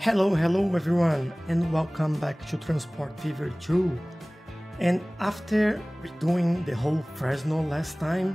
Hello, hello everyone, and welcome back to Transport Fever 2. And after redoing the whole Fresno last time,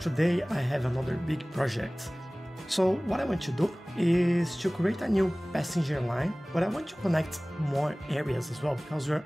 today I have another big project. So what I want to do is to create a new passenger line, but I want to connect more areas as well because we're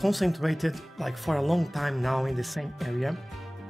concentrated like for a long time now in the same area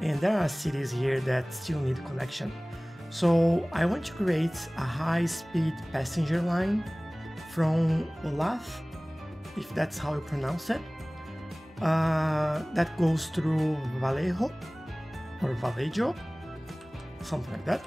and there are cities here that still need connection. So I want to create a high-speed passenger line from Olaf, if that's how you pronounce it, uh, that goes through Vallejo or Vallejo, something like that.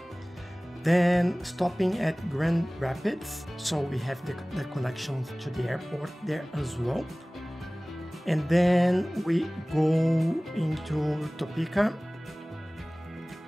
Then stopping at Grand Rapids, so we have the, the connection to the airport there as well. And then we go into Topeka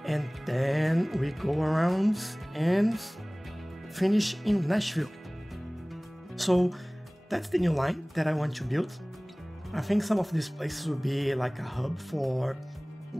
and then we go around and finish in Nashville. So that's the new line that I want to build. I think some of these places will be like a hub for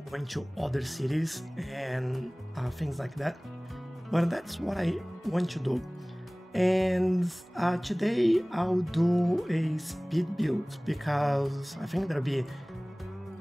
going to other cities and uh, things like that. But that's what I want to do. And uh, today I'll do a speed build because I think there'll be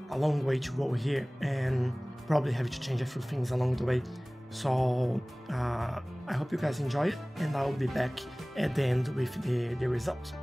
a long way to go here and probably have to change a few things along the way. So uh, I hope you guys enjoy it and I'll be back at the end with the, the results.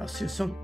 I'll see you soon.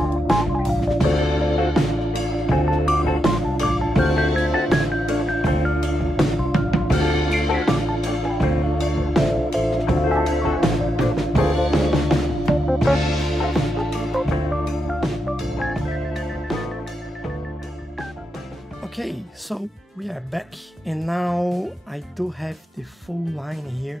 Do have the full line here.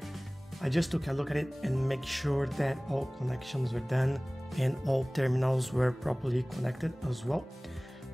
I just took a look at it and make sure that all connections were done and all terminals were properly connected as well.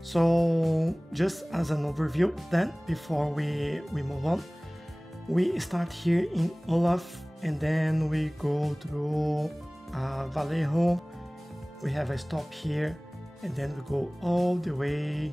So just as an overview then, before we, we move on, we start here in Olaf and then we go through uh, Vallejo. We have a stop here and then we go all the way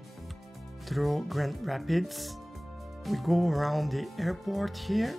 through Grand Rapids. We go around the airport here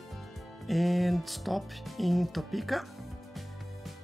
and stop in Topeka.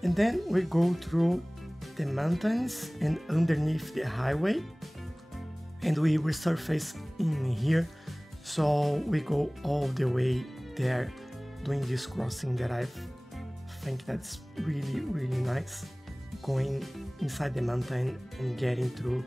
And then we go through the mountains and underneath the highway. And we resurface in here. So we go all the way there doing this crossing that I think that's really really nice going inside the mountain and getting through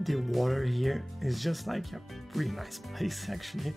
the water here. Is just like a pretty nice place actually.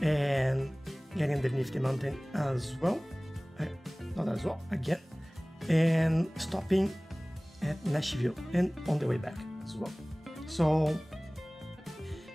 And getting underneath the mountain as well. Uh, not as well again. And stopping at Nashville and on the way back as well. So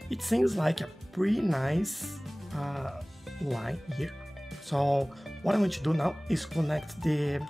it seems like a pretty nice uh, line here. So what I'm going to do now is connect the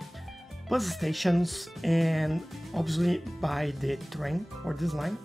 bus stations and obviously buy the train for this line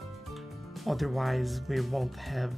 otherwise we won't have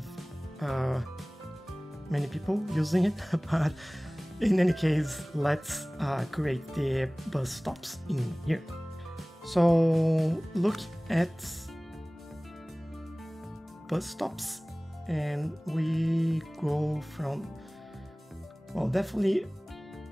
uh, many people using it. But in any case let's uh, create the bus stops in here. So look at bus stops and we go from well definitely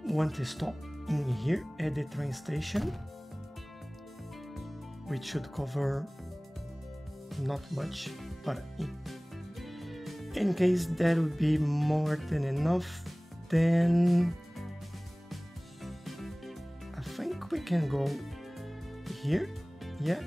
want to stop in here at the train station which should cover not much but in, case that would be more than enough then I think we can go here. Yeah.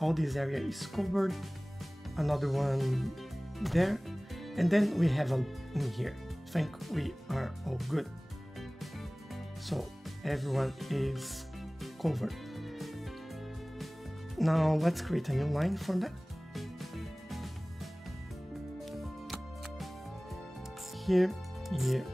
All this area is covered. Another one there. And then we have a in here. I think we are all good. So everyone is covered now let's create a new line for that. Here, here,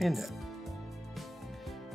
and there.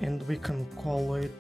And we can call it,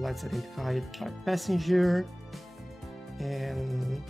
let's identify it by passenger and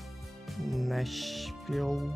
Nashville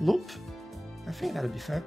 loop. I think that'll be fair.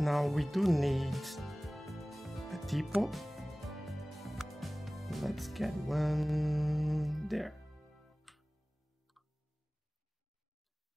Now we do need a depot. Let's get one there.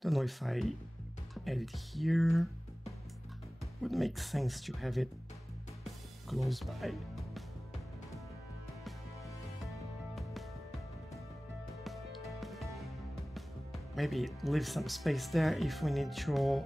Don't know if I add it here. Would make sense to have it close by. Maybe leave some space there if we need to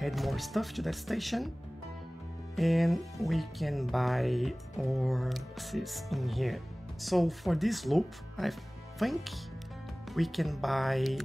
add more stuff to that station. And we can buy our buses in here. So for this loop I think we can buy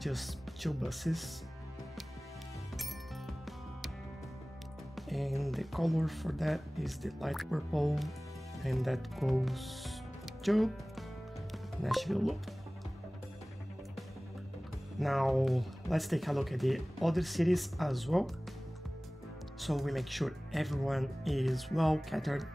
just two buses. And the color for that is the light purple. And that goes to Nashville loop now let's take a look at the other cities as well. So we make sure everyone is well catered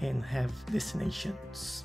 and have destinations,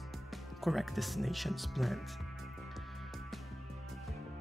correct destinations planned.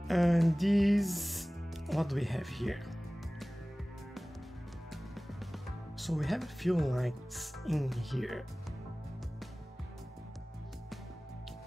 And these, what do we have here? So we have a few lines in here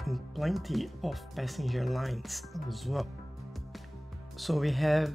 and plenty of passenger lines as well. So we have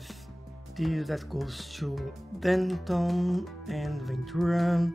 this that goes to Denton and Ventura.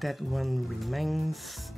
That one remains.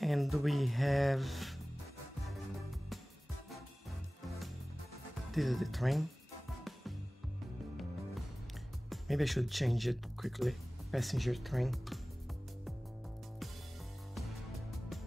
And we have this is the train. Maybe I should change it quickly. Passenger train.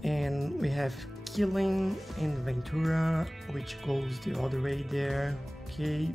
And we have Killing in Ventura, which goes the other way there. Okay.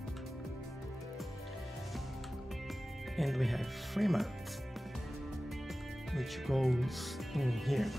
and we have Fremont which goes in here.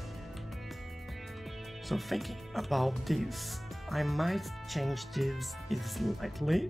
So thinking about this, I might change this slightly.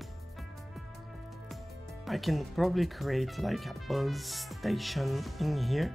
I can probably create like a bus station in here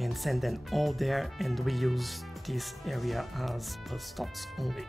and send them all there and we use this area as bus stops only.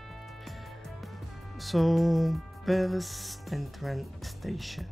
So bus train station.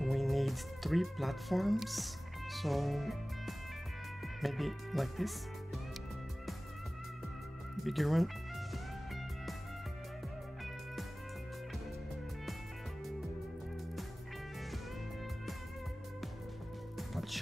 We need three platforms so maybe like this. Bigger one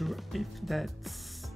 sure if that's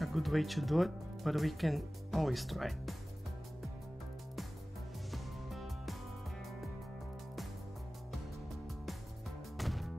a good way to do it but we can always try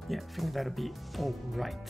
yeah, I think that'll be all right.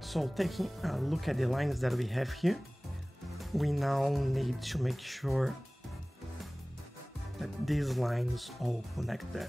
So taking a look at the lines that we have here, we now need to make sure that these lines all connect there.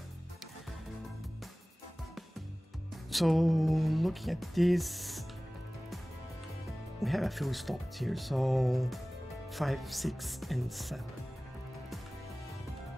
So looking at this, we have a few stops here, so 5, 6 and 7.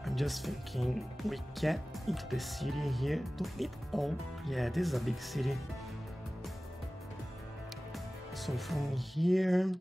I'm just thinking we get into the city here. Don't need all. Yeah, this is a big city. So from here,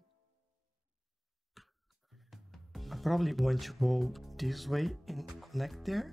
I probably want to go this way and connect there.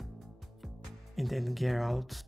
And then get out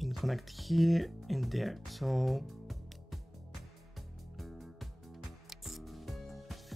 and connect here and there. So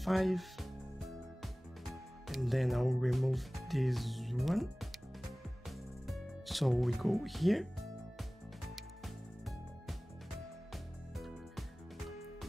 five and then I'll remove this one. So we go here.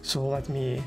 So let me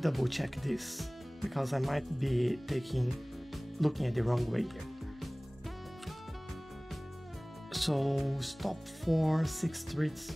double check this because I might be taking looking at the wrong way here so stop 4 6 streets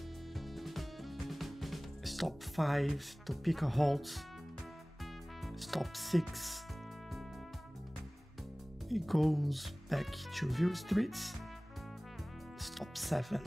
stop 5 to pick a halt stop 6 it goes back to View Streets. Stop 7.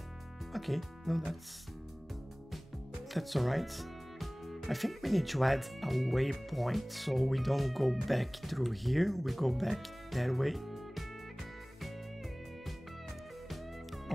Okay, no, that's... That's alright. I think we need to add a waypoint so we don't go back through here, we go back that way.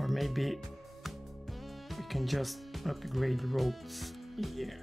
Maybe we can just upgrade roads here.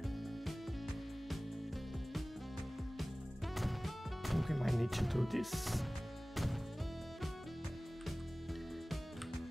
We might need to do this.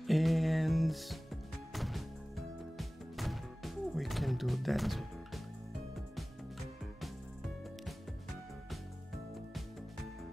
and we can do that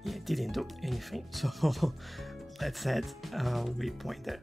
yeah didn't do anything so let's add a uh, waypoint there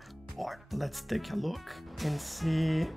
let's take a look and see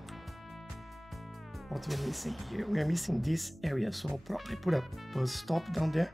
what we're missing here. We are missing this area so I'll probably put a bus stop down there.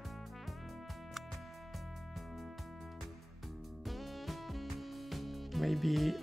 Maybe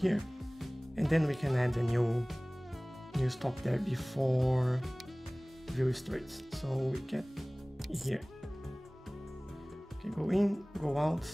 here. And then we can add a new new stop there before view streets. So we get here. Okay go in go out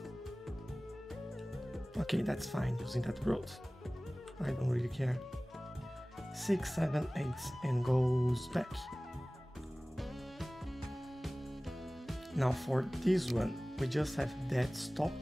okay that's fine using that road I don't really care six seven eight and goes back now for this one we just have that stop.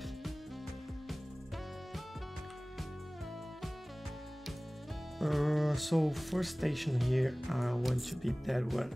Uh, so first station here, I want to be that one.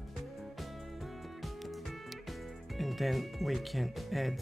And then we can add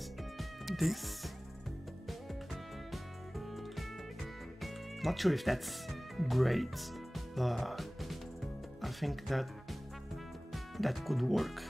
this. Not sure if that's great, but I think that that could work.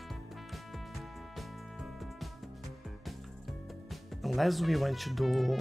unless we want to do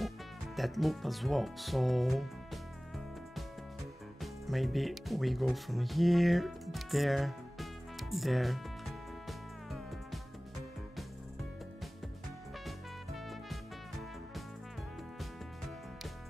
that loop as well so maybe we go from here there there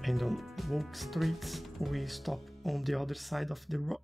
and on Walk Streets we stop on the other side of the road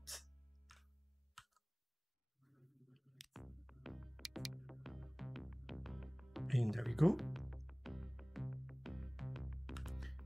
and there we go.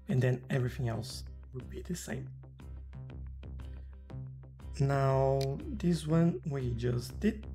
And then everything else will be the same. Now this one we just did.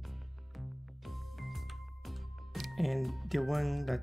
And the one that,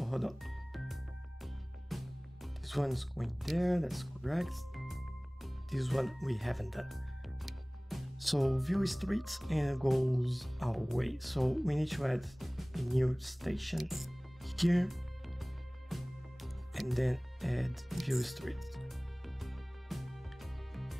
oh hold on. This one's going there, that's correct. This one we haven't done. So view streets and goes away. So we need to add a new station here and then add view streets.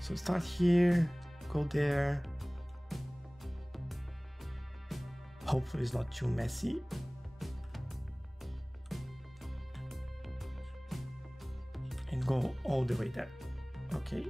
So start here, go there. Hopefully it's not too messy. Go all the way there. Okay.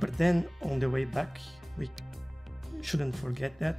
But then on the way back, we shouldn't forget that.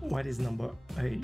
What is number 8?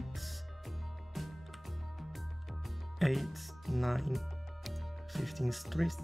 8, 9, 15 streets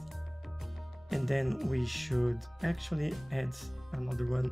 and then we should actually add another one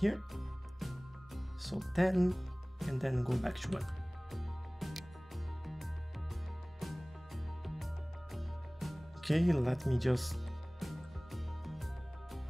here so 10 and then go back to 1 okay let me just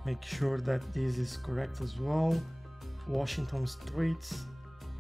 make sure that this is correct as well Washington streets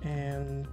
and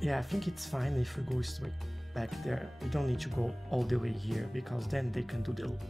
yeah I think it's fine if we go straight back there. We don't need to go all the way here because then they can do the loop.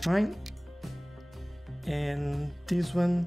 Fine. And this one,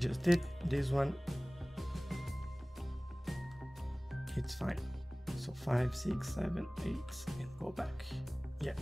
just did this one. It's fine. So five, six, seven, eight, and go back. Yeah.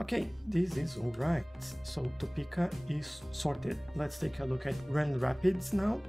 Okay, this is all right. So Topeka is sorted. Let's take a look at Grand Rapids now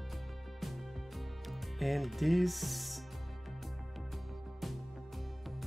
and this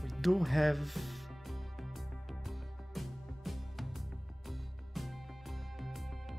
we do have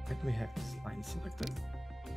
let me have this line selected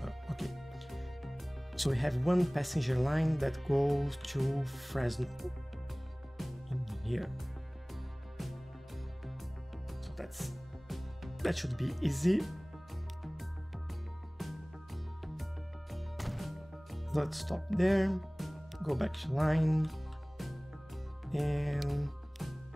uh, okay so we have one passenger line that goes to Fresno. In here. So that's that should be easy. Let's stop there. Go back to line. And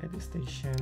at the station.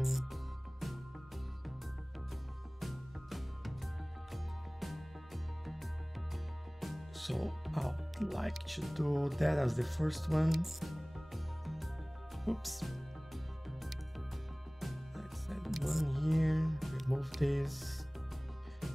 So I'd like to do that as the first one oops let's add one here remove this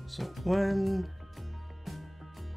so one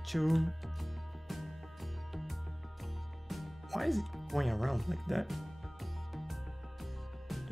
two Why is it going around like that?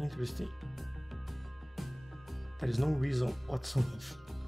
Interesting. There is no reason whatsoever.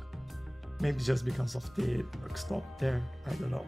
Maybe just because of the stop there, I don't know.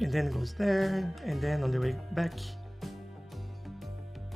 And then it goes there, and then on the way back,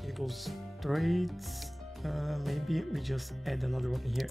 it goes straight. Uh, maybe we just add another one here.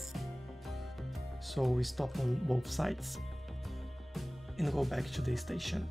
So we stop on both sides and go back to the station.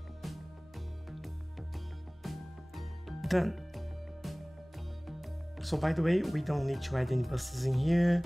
done. So by the way, we don't need to add any buses in here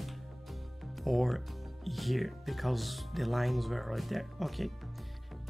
or here because the lines were right there. Okay.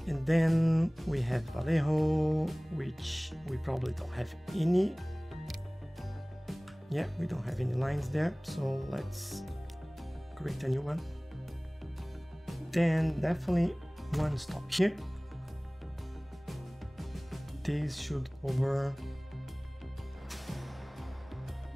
And then we have Vallejo, which we probably don't have any. Yeah, we don't have any lines there. So let's create a new one. Then definitely one stop here. This should cover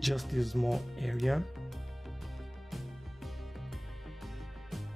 just this small area.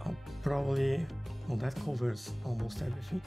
I'll probably, well that covers almost everything.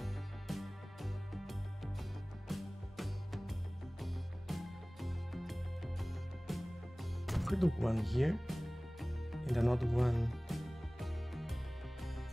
Could do one here and another one.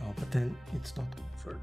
Oh, but then it's not covered.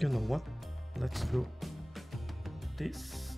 You know what? Let's do this.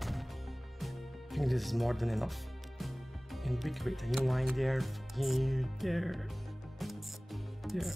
I think this is more than enough. And we create a new line there, here, there, there,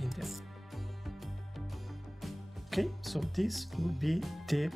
and there. Okay, so this will be the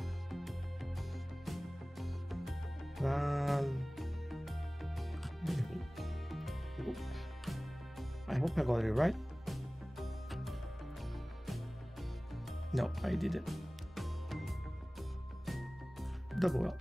I hope I got it right. No, I didn't. Double L.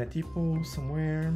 a depot somewhere.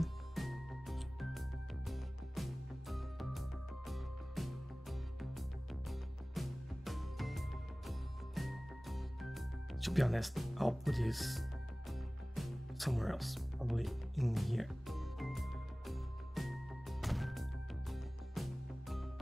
To be honest, I'll put this somewhere else, probably in here.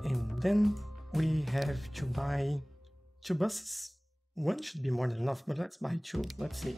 And then we have to buy two buses. One should be more than enough, but let's buy two. Let's see.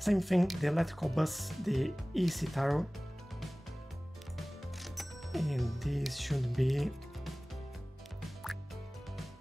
Same thing, the electrical bus, the eCitaro. And this should be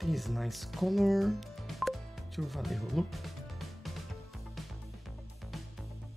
this nice color to Vallejo Loop.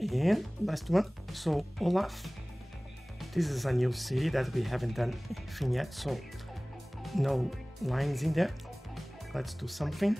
And last one, so Olaf. This is a new city that we haven't done anything yet, so no lines in there. Let's do something.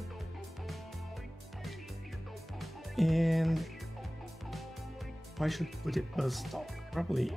And I should put it bus stop? Probably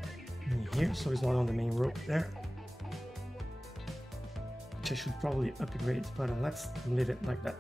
in here, so it's not on the main road there. Which I should probably upgrade, but let's leave it like that.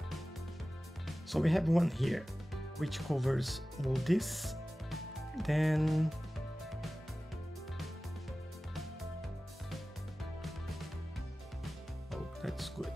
So we have one here, which covers all this. Then Oh, that's good.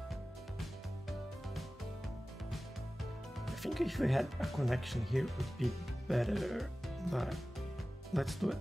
I think if we had a connection here it would be better, but let's do it.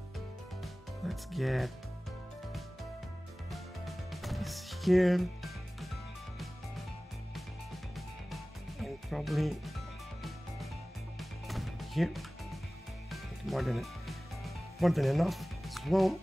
Let's get this here. And probably here. More than more than enough as well.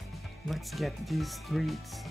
Let's get these streets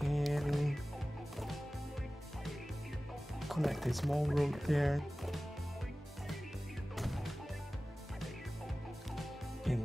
and connect a small road there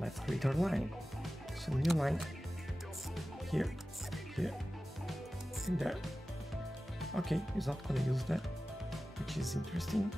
let's create our line. So new line here here and there. Okay he's not gonna use that which is interesting.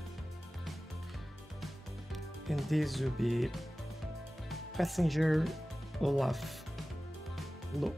And this will be passenger Olaf loop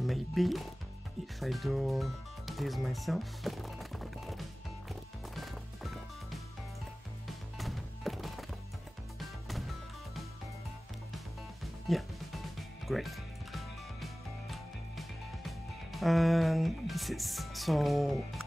maybe if I do this myself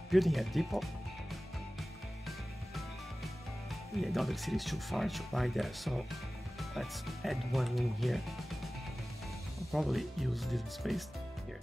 building a depot. Yeah other city is too far to buy there. So let's add one in here. I'll probably use this space here.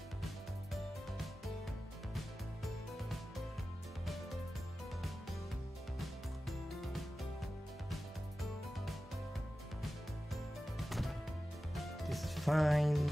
This is fine.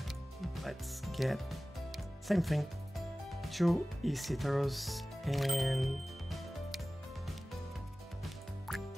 Let's get same thing. Two e-citaros and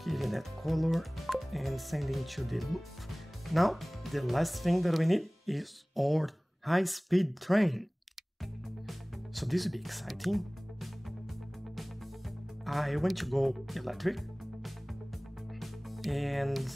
giving that color and sending to the loop. Now the last thing that we need is our high-speed train. So this will be exciting. I want to go electric. And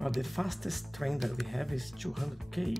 well, the fastest train that we have is 200k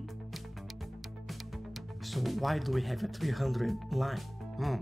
so why do we have a 300 line? Hmm.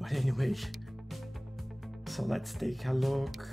But anyway so let's take a look.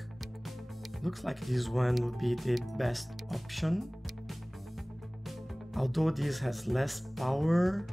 Looks like this one would be the best option. Although this has less power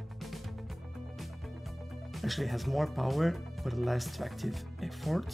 actually has more power but less tractive effort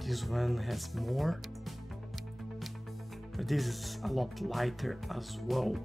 this one has more. But this is a lot lighter as well.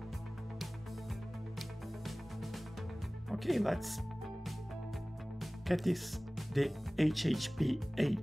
Okay let's get this the HHP 8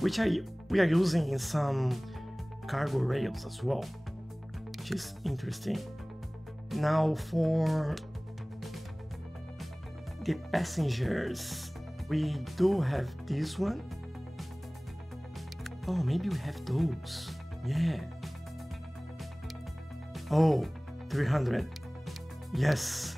which I, we are using in some cargo rails as well. Which is interesting. Now for the passengers we do have this one. Oh maybe we have those. Yeah. Oh 300 yes.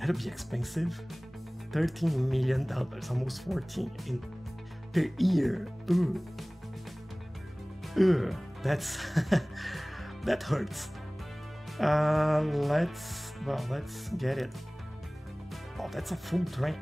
That'll be expensive 13 million dollars, almost 14 in per year. Ooh. Ooh, that's that hurts. Uh, let's well, let's get it. Oh, that's a full train.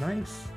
Nice.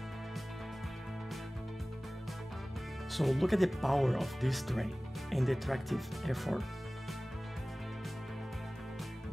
So look at the power of this train and the tractive effort.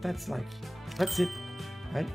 That's like, that's it, right?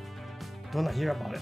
Don't hear about it.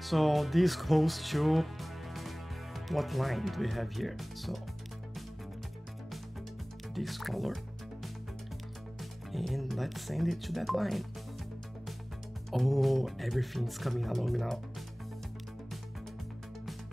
So this goes to what line do we have here? So this color and let's send it to that line. Oh, everything's coming along now.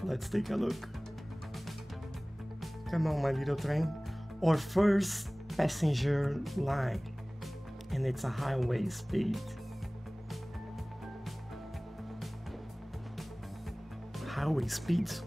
Let's take a look. Come on, my little train. Our first passenger line, and it's a highway speed. Highway speeds?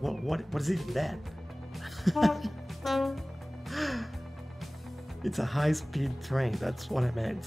What, what, what is even that? it's a high speed train, that's what I meant.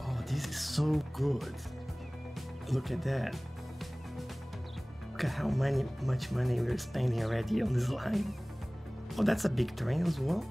Oh, this is so good. Look at that. Look at how many, much money we're spending already on this line. Oh, that's a big train as well.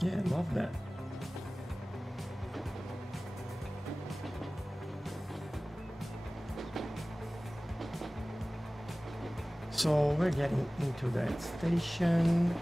Yeah, I love that. So we're getting into that station.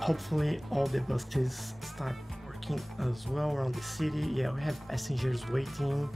Hopefully all the buses start working as well around the city. Yeah, we have passengers waiting.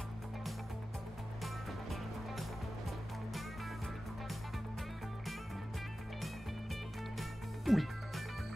We,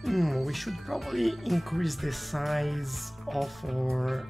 mm, we should probably increase the size of our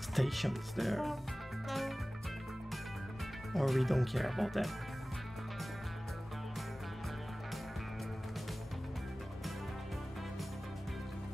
stations there or we don't care about that.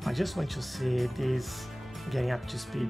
I just want to see this getting up to speed.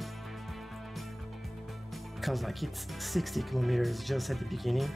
Because like it's 60 kilometers just at the beginning.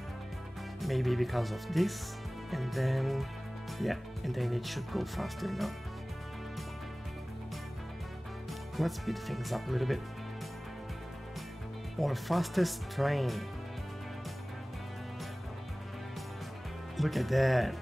Maybe because of this and then yeah and then it should go faster now let's speed things up a little bit. Our fastest train Look at that.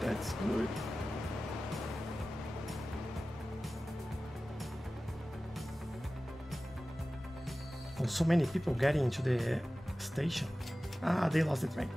That's good. Oh, so many people getting into the station. Ah, they lost the train.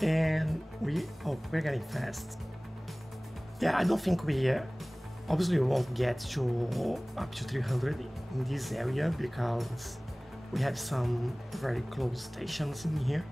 And we, oh, we're getting fast. Yeah, I don't think we uh, Obviously we won't get to up to 300 in this area because we have some very close stations in here.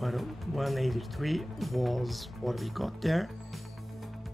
But 183 was what we got there.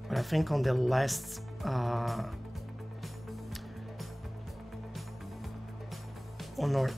But I think on the last uh, on our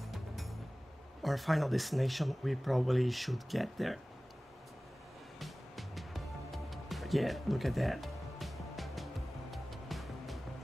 our final destination we probably should get there. But yeah, look at that.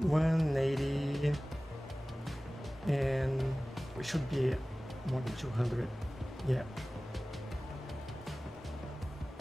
180 and we should be more than 200 yeah.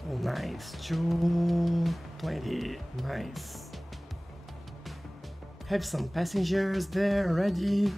Oh nice. 220 nice. Have some passengers there already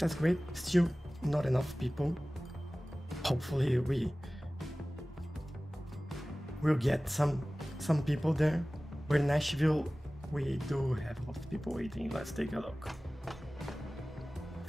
that's great. Still not enough people. Hopefully we will get some some people there. We're in Nashville, we do have a lot of people waiting. Let's take a look.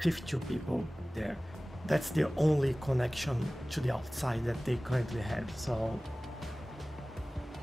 52 people there. That's the only connection to the outside that they currently have, so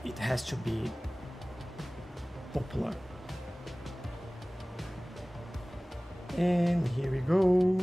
it has to be popular. And here we go.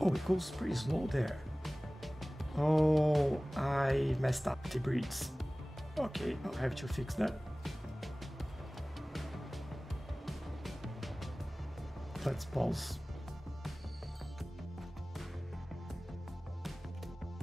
Oh, it goes pretty slow there. Oh, I messed up the breeds. Okay, I'll have to fix that. Let's pause.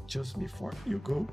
Just before you go.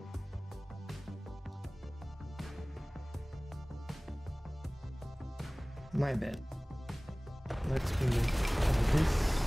My bad. let's remove this.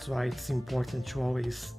That's why it's important to always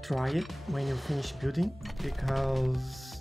try it when you finish building because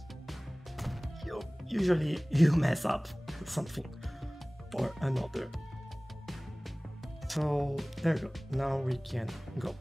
you usually you mess up something or another. So there we go. Now we can go.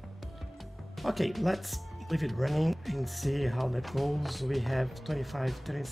Okay, let's leave it running and see how that goes. We have 25, 30,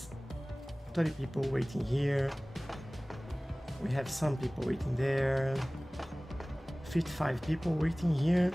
30 people waiting here. We have some people waiting there. 55 people waiting here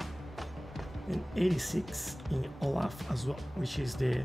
and 86 in Olaf as well, which is the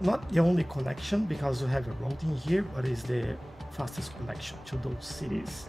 not the only connection because we have a road in here, but is the fastest connection to those cities.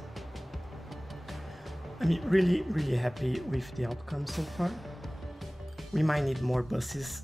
I'm really, really happy with the outcome so far. We might need more buses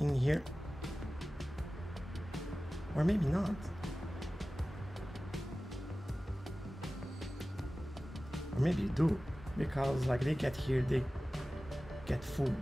in here. Or maybe not. Or maybe you do because like they get here they get full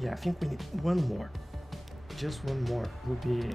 yeah I think we need one more. Just one more would be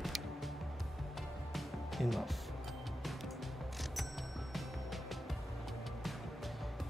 enough.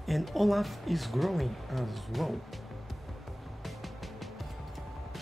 And Olaf is growing as well.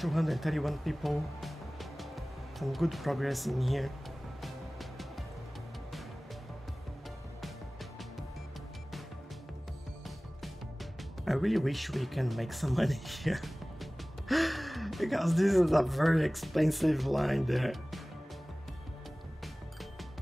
231 people. Some good progress in here really wish we can make some money here. because this is a very expensive line there.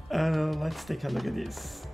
Uh, let's take a look at this.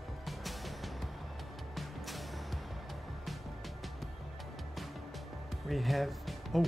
We have, oh,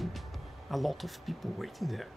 a lot of people waiting there.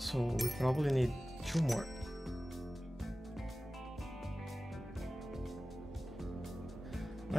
So we probably need two more.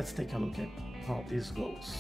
Let's take a look at how this goes.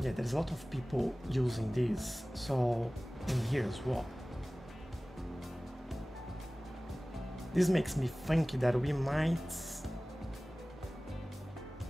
Yeah, there's a lot of people using this, so in here as well. This makes me think that we might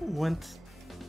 want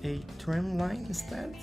a tram line instead.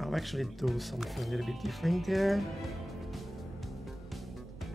I'll actually do something a little bit different there.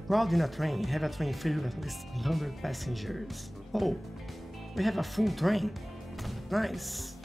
Crowd in a train, have a train filled with at least 100 passengers. Oh, we have a full train. Nice.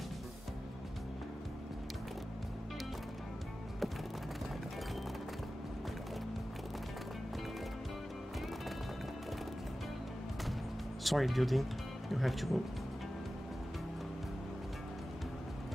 Sorry, building, you have to go.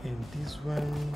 And this one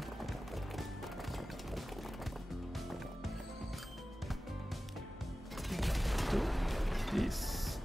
this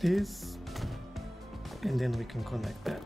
this and then we can connect that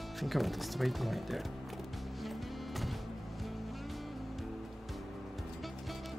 I think I want a straight line there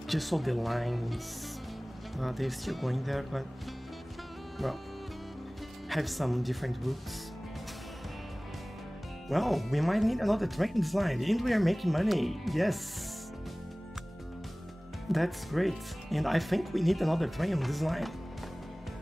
just so the lines uh, they're still going there but well have some different routes well, we might need another train line, and we are making money. Yes. That's great. And I think we need another train on this line.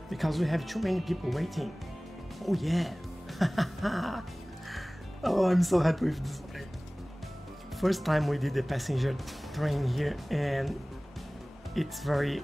Because we have too many people waiting. Oh yeah. oh, I'm so happy with this line. First time we did the passenger train here and it's very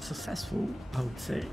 successful, I would say.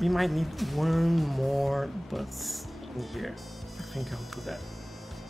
We might need one more bus in here. I think I'll do that.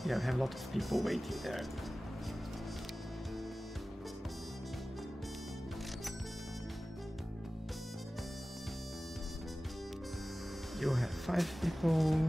Yeah, we have a lot of people waiting there. Five people.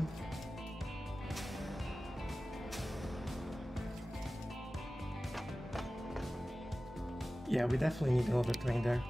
Yeah, we definitely need another train there.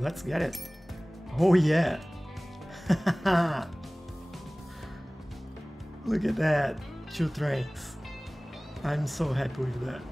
let's get it. Oh yeah. Look at that, two trains. I'm so happy with that.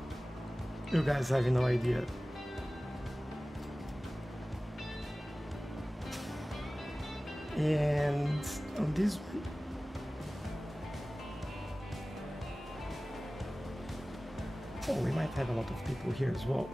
You guys have no idea. And on this one, Oh, we might have a lot of people here as well.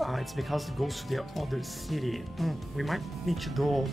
Ah, it's because it goes to the other city. Mm, we might need to do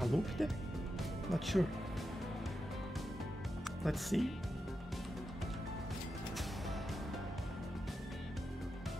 a loop there? Not sure. Let's see.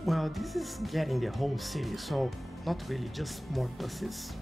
Well, this is getting the whole city, so not really, just more buses.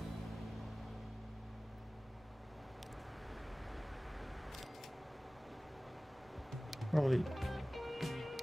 Probably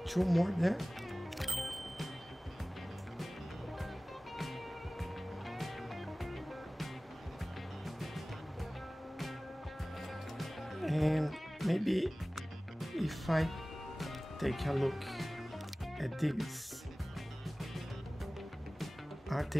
two more there.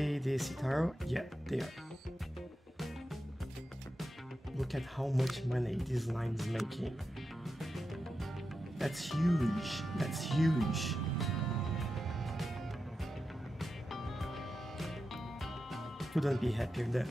Are they the Citaro? Yeah, they are. Look at how much money this line is making. That's huge. That's huge. Couldn't be happier there.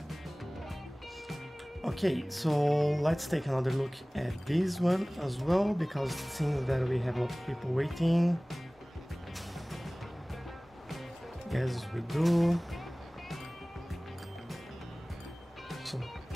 Okay, so let's take another look at this one as well, because it seems that we have a lot of people waiting. Yes, we do.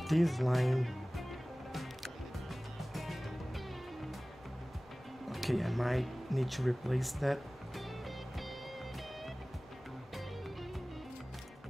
This line Okay, I might need to replace that.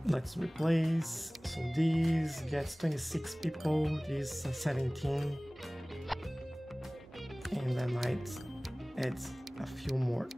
Let's replace. So this gets 26 people, this 17. And I might add a few more.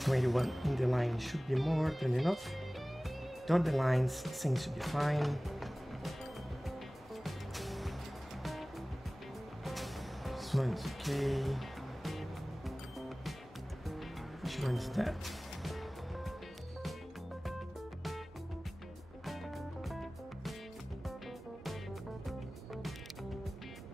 Twenty-one in the line should be more than enough. The lines seems to be fine. This one's okay. Which one's that?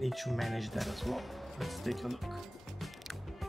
Need to manage that as well. Let's take a look.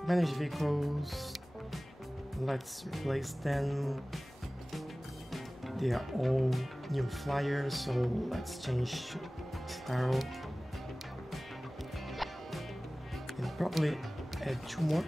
Manage vehicles. Let's replace them. They are all new flyers, so let's change to and probably add two more.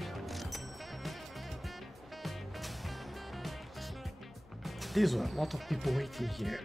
This one, a lot of people waiting here.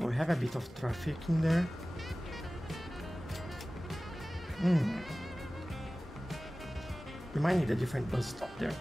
Oh, we have a bit of traffic in there. Hmm. We might need a different bus stop there.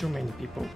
Too many people.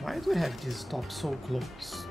Why do we have this stop so close?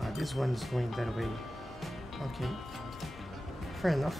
Ah, this one is going that way. Okay. Fair enough.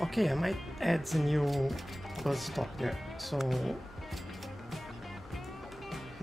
Okay, I might add a new bus stop there. So,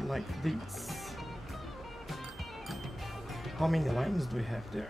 like this. How many lines do we have there?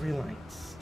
three lines.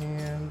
And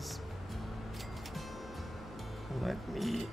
let me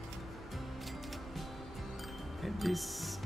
get this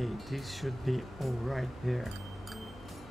Okay, this should be all right there.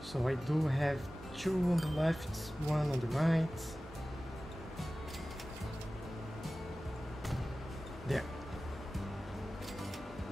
So I do have two on the left, one on the right. There.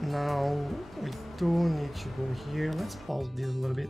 Now we do need to go here. Let's pause this a little bit.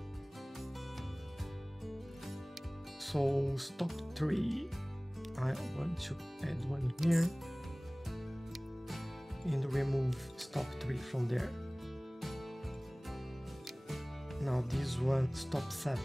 So stop three. I want to add one here and remove stop three from there. Now this one stop 7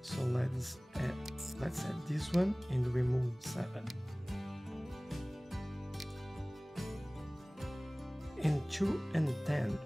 so let's add let's add this one and remove 7 and 2 and 10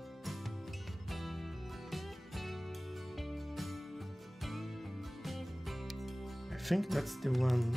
I think that's the one.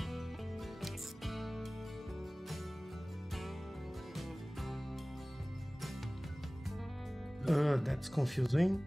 Uh, that's confusing.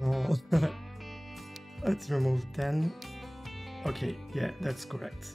So let's remove 10. Okay, yeah, that's correct.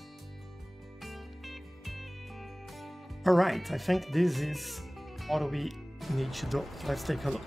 Alright, I think this is what we need to do. Let's take a look.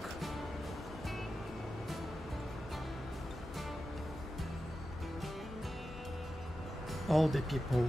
All the people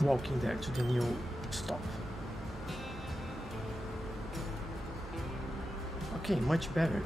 walking there to the new stop. Okay, much better.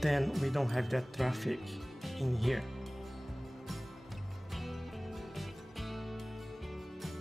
Then we don't have that traffic in here.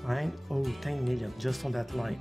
Fine. Oh, 10 million just on that line.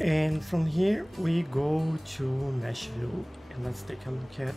And from here we go to Nashville and let's take a look at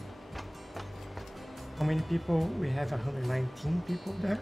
how many people we have 119 people there.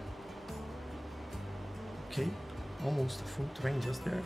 Okay, almost a full train just there.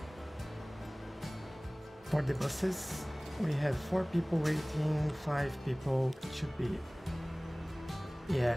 For the buses, we have four people waiting, five people should be. Yeah,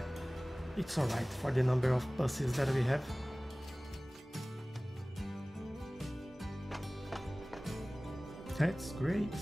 it's alright for the number of buses that we have. That's great.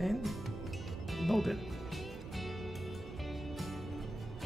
And loaded.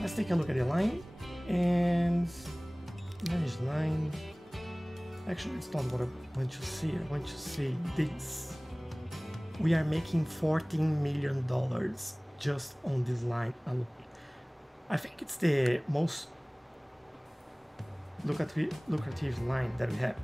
Let's take a look at the line and manage line. Actually, it's not what I want to see. I want to see this. We are making 14 million dollars just on this line alone. I think it's the most lucrative, lucrative line that we have.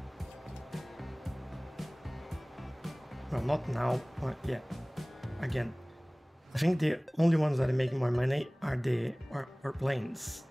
Well, not now, but yeah. Again, I think the only ones that are making more money are the airplanes.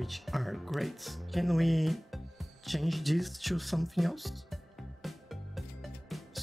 which are great. Can we change this to something else?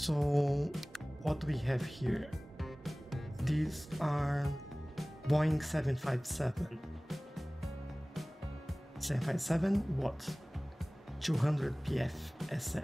So what we have here? These are Boeing 757. 757 what? 200 PFSF.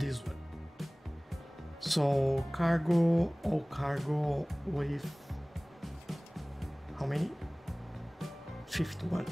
This one. So cargo, all cargo with how many? 51.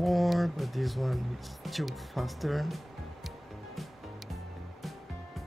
4, but this one is still faster.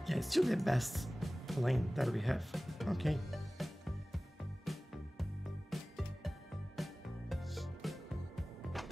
Yeah, it's still the best plane that we have. Okay.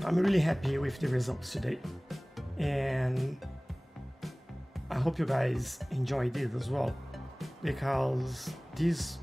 I'm really happy with the results today. And I hope you guys enjoyed it as well. Because these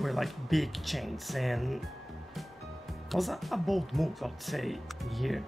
were like big chains and was a, bold move, I'd say, here,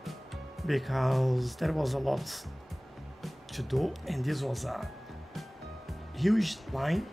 because there was a lot to do, and this was a huge line,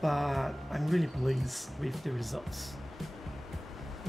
but I'm really pleased with the results.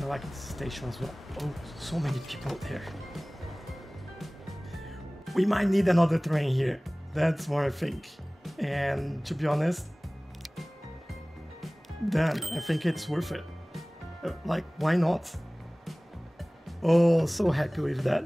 I like the station as well. Oh, so many people there. We might need another train here. That's what I think. And to be honest, then I think it's worth it. Uh, like, why not? Oh, so happy with that.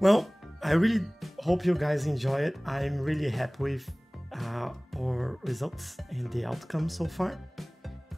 Well, I really hope you guys enjoy it. I'm really happy with uh, our results and the outcome so far.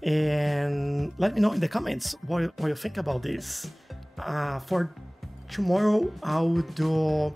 And let me know in the comments what, what you think about this. Uh, for tomorrow, I will do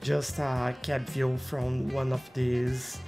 just a cab view from one of these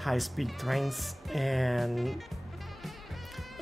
high-speed trains and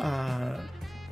uh,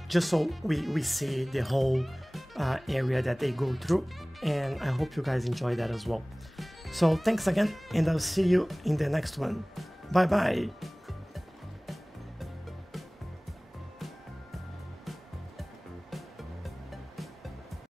just so we, we see the whole uh, area that they go through and I hope you guys enjoy that as well. So thanks again and I'll see you in the next one. Bye bye!